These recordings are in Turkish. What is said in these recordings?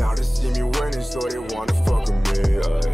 Now they see me winning, so they wanna fuck with me. Ay,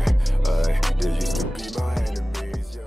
ay, they used to be my enemies.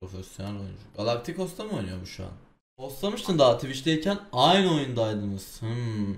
Profesyonel oyuncu. Galacticos'ta mı oynuyor bu şu an? Postlamıştın daha Twitch'teyken aynı oyundaydınız. Hmm.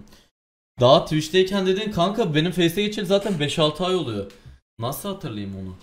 Daha Twitch'teyken dediğin kanka benim Face'e geçeli zaten 5-6 ay oluyor. Nasıl hatırlayayım onu?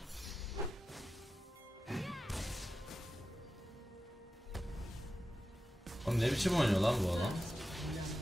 Oğlum ne biçim oynuyor lan bu adam?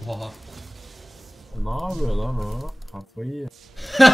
Oha. Ne yapıyor lan o? Kafayı ye-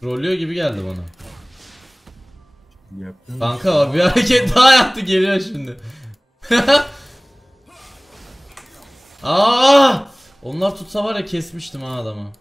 Trollüyor gibi geldi bana. yapıyor. Kanka bir hareket daha yaptı geliyor şimdi. Aa! Onlar tutsa var ya kesmiştim ha adamı.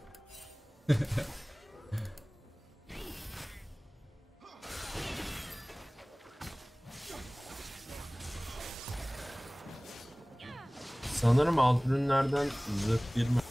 Sanırım alt ürünlerden zırh girme.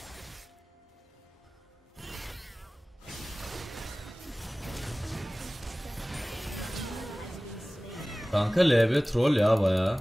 Kanka LB troll ya baya.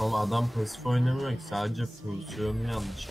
Ama adam pasif oynamıyor ki sadece pozisyonu yanlış.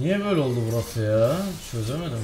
Niye böyle oldu burası ya? Çözemedim.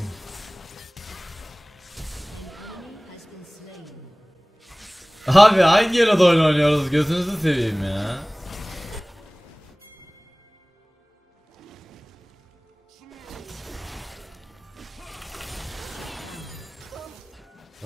Abi hangi eloda oyun oynuyoruz? Gözünüzü seveyim ya.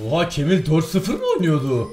Oha Kemil 4-0 mı oynuyordu?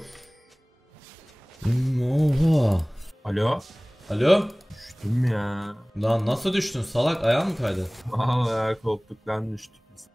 Hmm, Oha. Alo? Alo? Düştüm ya. Lan nasıl düştün salak ayağın mı kaydı? Vallahi koltuktan düştük biz.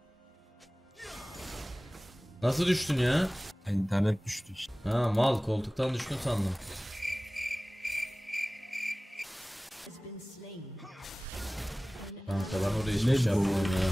Nasıl düştün ya? İnternet düştü işte. Ha mal koltuktan düştün sandım. Kanka ben oraya hiçbir Ne şey bu? ya.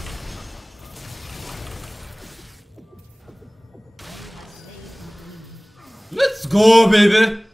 Let's go baby.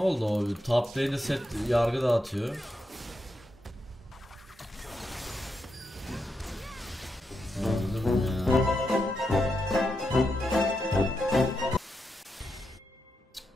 Oldu abi? Top lane'de set yargı dağıtıyor.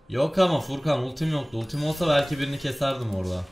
Yok ama Furkan ultim yoktu. Ultim olsa belki birini keserdim orada.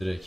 Direkt.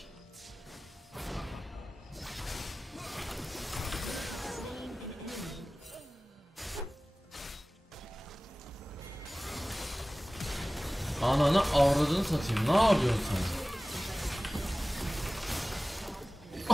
Ananı avradını satayım. Ne yapıyorsun sen?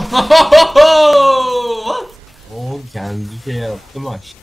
What? O şey yaptı maç.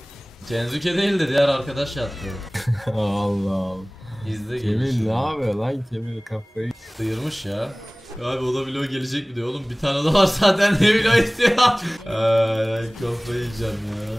Cenzuke değil de diğer arkadaş yattı. Allah Allah. İzle Kemil ne yapıyor lan Kemil kafayı? Sıyırmış ya. Abi o da vlog gelecek mi diyor oğlum bir tane daha var zaten ne vlog istiyor. Ay kafayı yiyeceğim ya.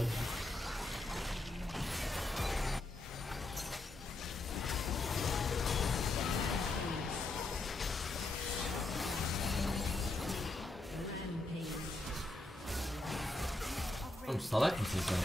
Oğlum salak mısın sen?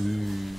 Üy.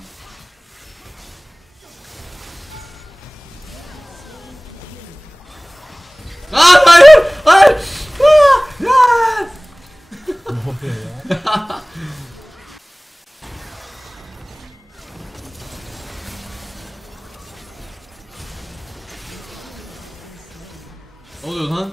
Ne oluyor lan?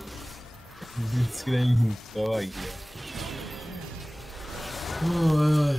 Blitzcrank bak ya. Oy.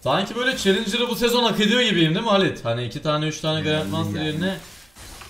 Sanki böyle Challenger'ı bu sezon hak ediyor gibiyim değil mi Halit? Hani iki tane üç tane Grandmaster geldim. yerine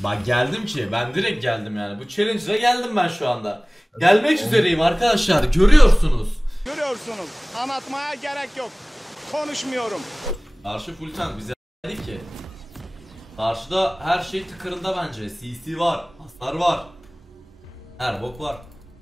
Bak geldim ki ben direkt geldim yani bu Challenger'a geldim ben şu anda Gelmek üzereyim arkadaşlar görüyorsunuz Görüyorsunuz. Anlatmaya gerek yok. Konuşmuyorum. Karşı Fulkan bize dedik ki Karşıda her şey tıkırında bence. CC var, hasar var. Her bok var.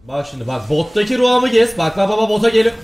Bak şimdi bak bottaki ruhamı gez. Bak bak bak bota gelip.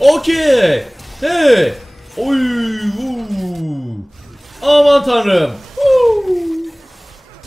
Okey. Hey. Oy. vuu. Aman tanrım.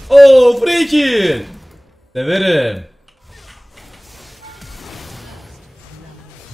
Oo free kill. Severim.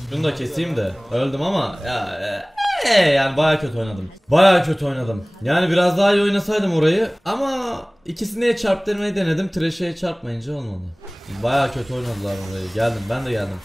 Şunu da keseyim de öldüm ama ya e, e, yani baya kötü oynadım. Baya kötü oynadım. Yani biraz daha iyi oynasaydım orayı ama ikisine çarptırmayı denedim. Trash'e çarpmayınca olmadı. Baya kötü oynadılar orayı. Geldim ben de geldim.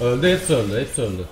Öldü hepsi öldü hepsi öldü.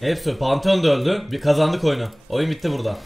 Hepsi. Pantheon da öldü. Bir kazandık oyunu. Oyun bitti burada.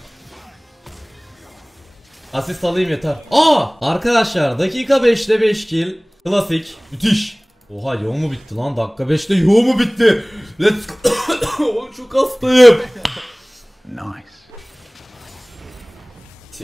Asist alayım yeter. Aa! Arkadaşlar dakika 5'te 5 kill. Klasik. Müthiş. Oha yoğun mu bitti lan? Dakika 5'te yoğun mu bitti? Let's go. Oğlum çok hastayım. Nice.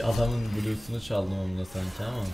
Adamın blues'unu çaldım onunla sanki ama.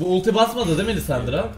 Bu ulti basmadı değil mi Lisandra?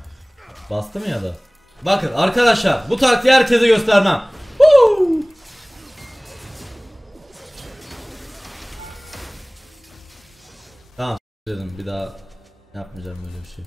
Bastı mı ya da? Bakın arkadaşlar bu taktiği herkese göstermem. Woo! Tamam dedim bir daha yapmayacağım böyle bir şey.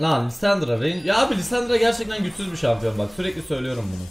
Lan Lisandra range... Ya abi Lisandra gerçekten güçsüz bir şampiyon bak sürekli söylüyorum bunu.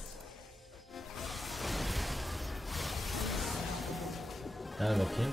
Gel bakayım.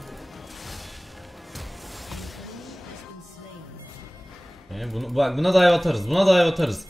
Ee, bunu, bak buna dive atarız. Buna dive atarız.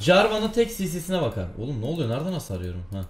Jarvan'ın tek CC'sine bakar. Oğlum ne oluyor? Nereden hasar yiyorum? Ha.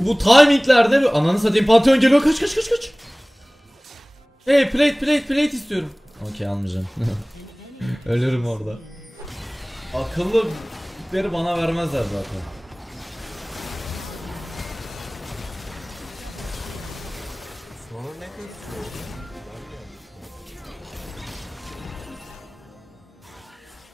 Bu timinglerde bir ananı satayım Pantheon geliyor kaç kaç kaç kaç. Hey plate plate plate istiyorum. Okey almayacağım. Ölürüm orada. Akıllı bana vermezler zaten.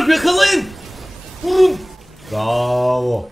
Hayır yakalayın. Vurun. Bravo.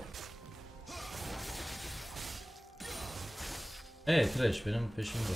Evet Trash benim peşimde.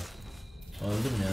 Öldüm ya.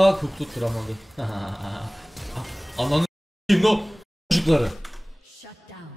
Aa kuk tutturamadı. Ananı s**eyim o çocukları.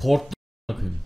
Port koyayım.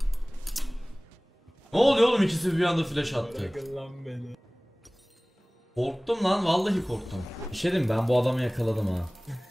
Ne oluyor oğlum ikisi bir anda flash attı. Bırakın lan beni. Korktum lan vallahi korktum. Bir şey diyeyim ben bu adamı yakaladım ha.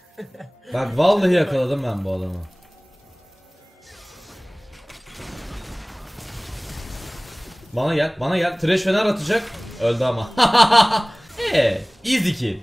Bak vallahi yakaladım ben bu adamı. Bana gel, bana gel. Trash fener atacak. Öldü ama. Eee, easy kill.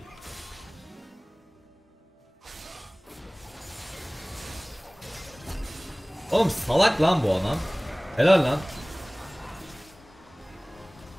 Oğlum salak lan bu adam. Helal lan.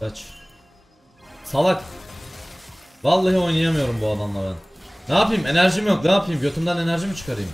Kaç. Salak. Vallahi oynayamıyorum bu adamla ben. Ne yapayım? Enerjim yok. Ne yapayım? Götümden enerji mi çıkarayım?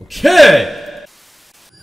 Okey.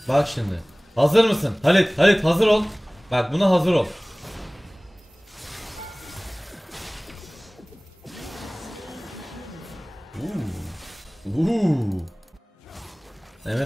Bak şimdi. Hazır mısın? Halit, Halit hazır ol. Bak buna hazır ol.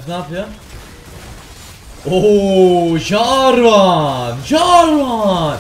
Ne yapıyor? Oo, Jarvan! Jarvan!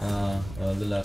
Ha, öldüler.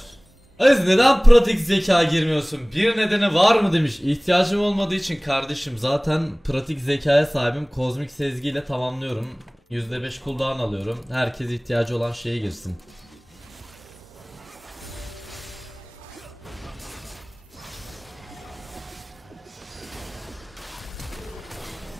Aziz neden pratik zeka girmiyorsun? Bir nedeni var mı demiş. İhtiyacım olmadığı için kardeşim zaten pratik zekaya sahibim. Kozmik sezgiyle tamamlıyorum. %5 cooldown alıyorum. Herkes ihtiyacı olan şeye girsin.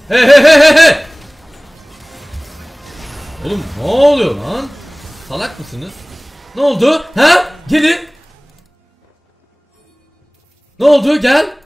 He he he he he! Oğlum ne oluyor lan? Salak mısınız? Ne oldu? Ha? Gelin. Ne oldu? Gel.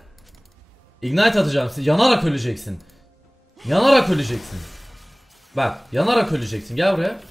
Ignite atacağım. Yanarak öleceksin. Yanarak öleceksin. Bak, yanarak öleceksin. Gel buraya.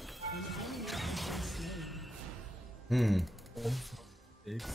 Hmm. Hepsi...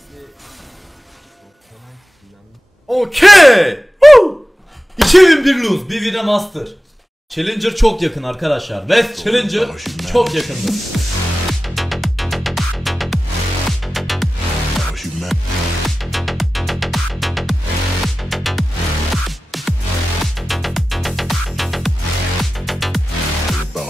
90'a filan. Okey. Woo! 2001 lose, bir vire master. Challenger çok yakın arkadaşlar. West Challenger çok yakındır.